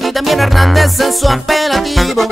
y también Hernández es su apelativo.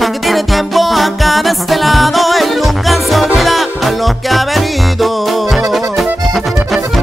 Aunque tiene tiempo acá de este lado, él nunca se olvida a lo que ha venido.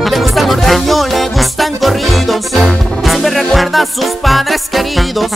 Le gusta el norteño, le gustan corridos. Siempre recuerda a sus padres queridos.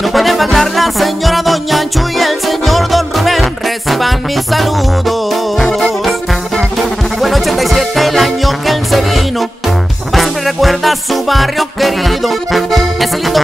No puede faltar la señora Doña Anchu y el señor Don Rubén. Reciban mis saludos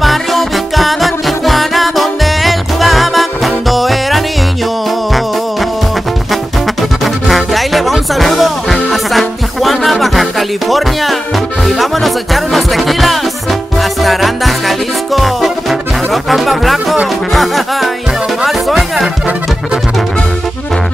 Barrio ubicado en Tijuana Donde él jugaba cuando era niño y ahí le va un saludo hasta Tijuana, Baja California. Y vámonos a echar unos tequilas hasta Arandas, Jalisco. No, compa flaco. Ay, nomás, oiga.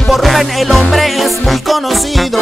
Por Rubén el hombre es muy conocido.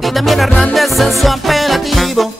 Y también Hernández es su apelativo.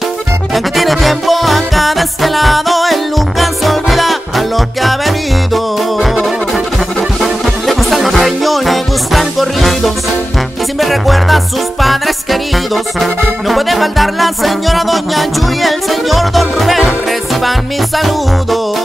Y aunque tiene tiempo acá de este lado, lo que ha venido. Le gusta el norteño, le gustan corridos Y siempre recuerda a sus padres queridos. No puede faltar la señora Doña Anchu y el señor Don Rubén Reciban mis saludos.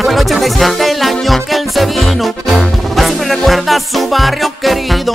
Fue el 87 el año que él se vino Pa' siempre recuerda a su barrio querido.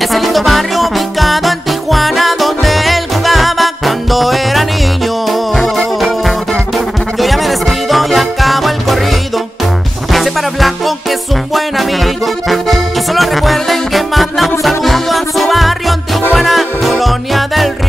Ese lindo barrio Y solo recuerden que manda un saludo a su barrio en Tijuana, colonia del río.